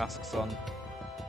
masks on.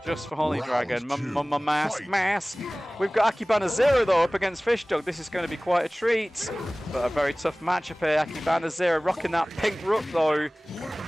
Just for Holy Round Dragon. My, my, my mask, mask. We've got Akibana Zero though up against Fish Dog. This is going to be quite a treat. But a very tough matchup here. Akibana Zero rocking that pink rook though.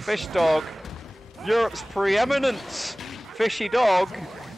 Fish Dog, Europe's preeminent fishy dog.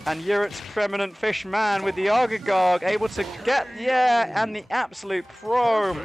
And Europe's preeminent fish man with the Argagarg able to get, yeah, and the absolute pro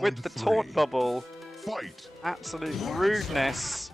with the taunt bubble. Fight. Absolute rudeness.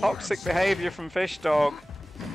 Toxic behavior from Fish Dog.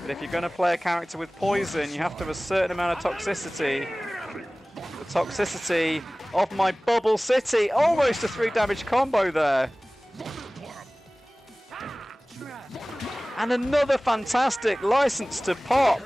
But if you're going to play a character with poison, you have to have a certain amount of toxicity. The toxicity of my Bubble City. Almost a three damage combo there. And another fantastic license to pop.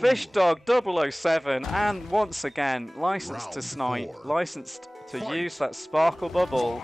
Fish Dog 007 and once again licensed to snipe, licensed to use that sparkle bubble.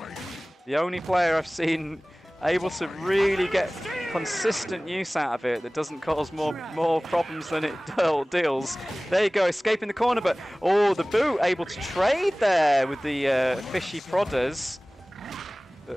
The only player I've seen able to really get consistent use out of it that doesn't cause more more problems than it deals. There you go, escaping the corner, but oh, the boot able to trade there with the uh, fishy prodders.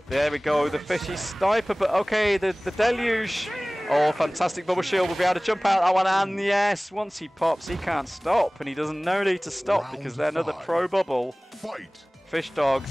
There we go, the fishy sniper, but okay, the, the deluge. Oh, fantastic bubble shield. We'll be able to jump out that one, and yes, once he pops, he can't stop, and he doesn't know need to stop Round because they're another pro bubble. Fight. Fish dog,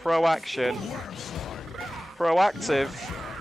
pro action, proactive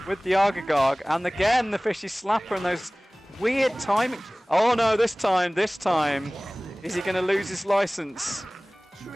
with the Argagarg, and again the fishy slapper and those weird timing. Oh no, this time, this time, is he going to lose his license?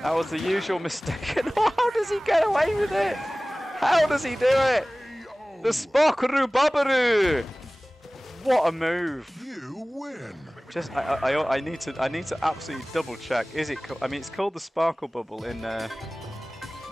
That was the usual mistake. And how does he get away with it? How does he do it? The Sparkaroo Babaroo! What a move! You win. Just, I, I, I- I need to, I need to absolutely double check. Is it? I mean, it's called the Sparkle Bubble in. Uh,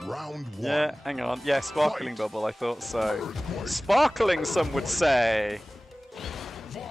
Round one. yeah, hang on. Yeah, sparkling Fight. bubble. I thought so. Sparkling, some would say.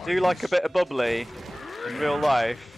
Do like a bit of bubbly in real life.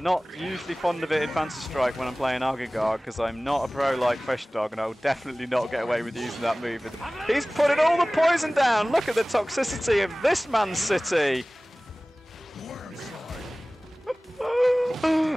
Not usually fond of it in Fantasy Strike when I'm playing Argagarg because I'm not a pro like Fish Dog and I will definitely not get away with using that move. He's putting all the poison down. Look at the toxicity of this man's city.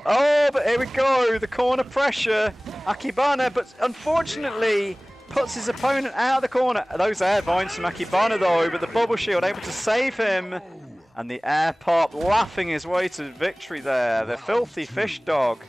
Oh, but here we go. The corner pressure. Akibana, but unfortunately puts his opponent out of the corner. Those air vines from Akibana though, but the bubble shield able to save him. And the air pop laughing his way to victory there. The filthy fish dog.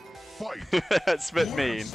That's a bit mean.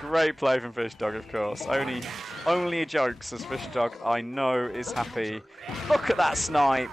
Great play from Fish Dog, of course. Only, only a joke, says Fish Dog. I know is happy. Look at that snipe.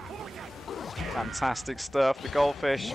Fantastic stuff. The goldfish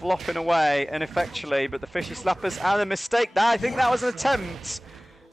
flopping away ineffectually, but the fishy slappers and a mistake. I think that was an attempt.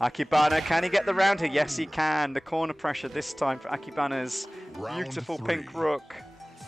Akibana, can he get the round here? Yes, he can. The corner pressure this time for Akibana's beautiful pink rook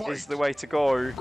is the way to go.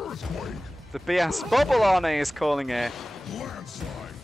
The BS Bubble Arne is calling it.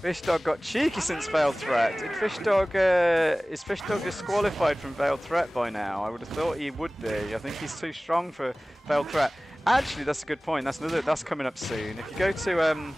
Fishdog got cheeky since Veiled Threat. Did Fish Dog, uh, is Fishdog disqualified from Veiled Threat by now? I would have thought he would be. I think he's too strong for Veiled Threat. Actually, that's a good point. That's another. That's coming up soon. If you go to, um,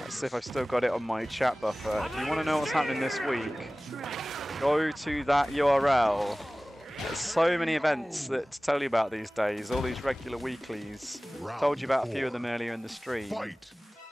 let's see if I've still got it on my chat buffer. If you want to know what's happening this week, go to that URL. There's so many events that to tell you about these days. All these regular weeklies. Told you about a few of them earlier in the stream. Fight.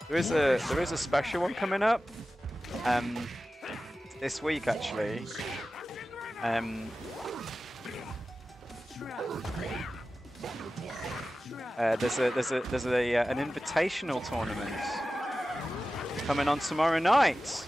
There is a there is a special one coming up, um, this week actually. Um, uh, there's a there's a there's a uh, an invitational tournament coming on tomorrow night.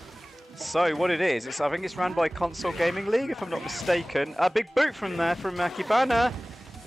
So what it is, it's I think it's run by Console Gaming League if I'm not mistaken. A big boot from there from Akibana.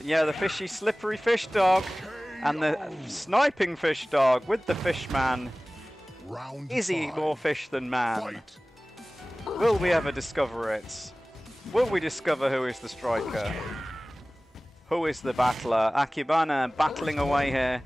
Yeah, the fishy slippery fish dog and the sniping fish dog with the fish man. Round Is he more fish than man? Fight. Will we ever discover it? Will we discover who is the striker? Who is the battler? Akibana battling away here.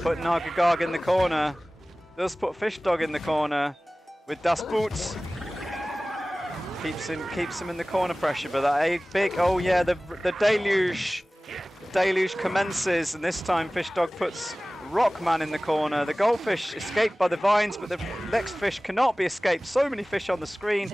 Put Nagagag in the corner. Does put Fish Dog in the corner with Das Boots. Keeps him keeps him in the corner pressure, but that a big oh yeah, the the deluge deluge commences and this time Fish Dog puts Rockman in the corner. The goldfish escaped by the vines, but the next fish cannot be escaped. So many fish on the screen.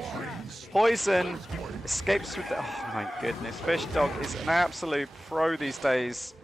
Poison escapes with the oh my goodness. Fish Dog is an absolute pro these days.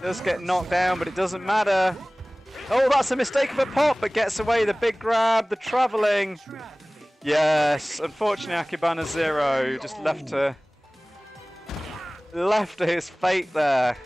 Does get knocked down, but it doesn't matter. Oh, that's a mistake of a pop, but gets away. The big grab, the travelling. Yes, unfortunately, Akibana Zero just left to left to his fate there.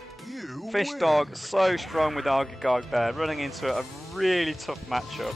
Fish. Dog so strong with Argagarg there, running into a really tough matchup.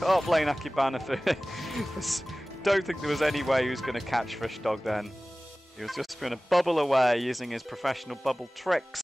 Can't blame Akibana for. Don't think there was any way he was going to catch Fish Dog then. He was just going to bubble away using his professional bubble tricks.